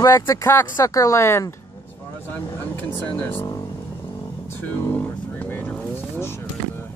Go back to cocksucker land. As far as I'm, I'm concerned, there's two or three major pieces of shit right there.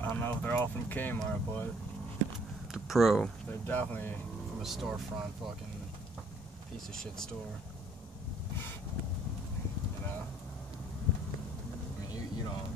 I don't know if they're all from Kmart, but The pro. they're definitely from a storefront fucking piece of shit store. you know? I mean, you, you don't.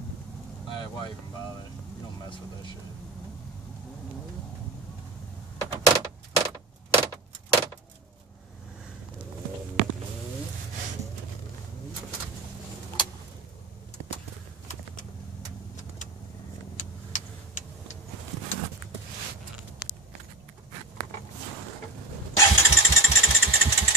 I, why even bother? You don't mess with that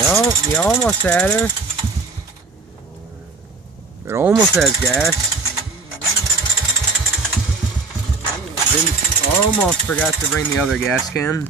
No, we almost had her. It almost has gas. Almost forgot to bring the other gas can.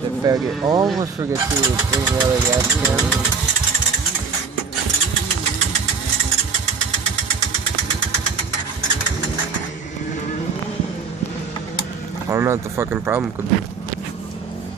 The faggot almost forgot to bring the other gas can. I don't know what the fucking problem could be.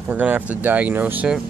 We're gonna have to diagnose it.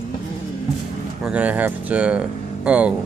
We're gonna have to. Oh.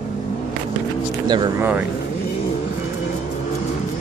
Never mind.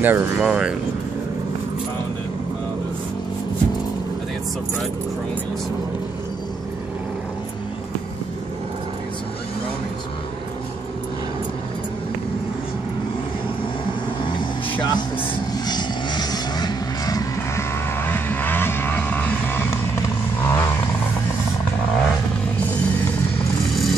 Never mind. Found it. Found it. I think it's some red chromies. I think it's some red chromies.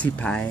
สิพาย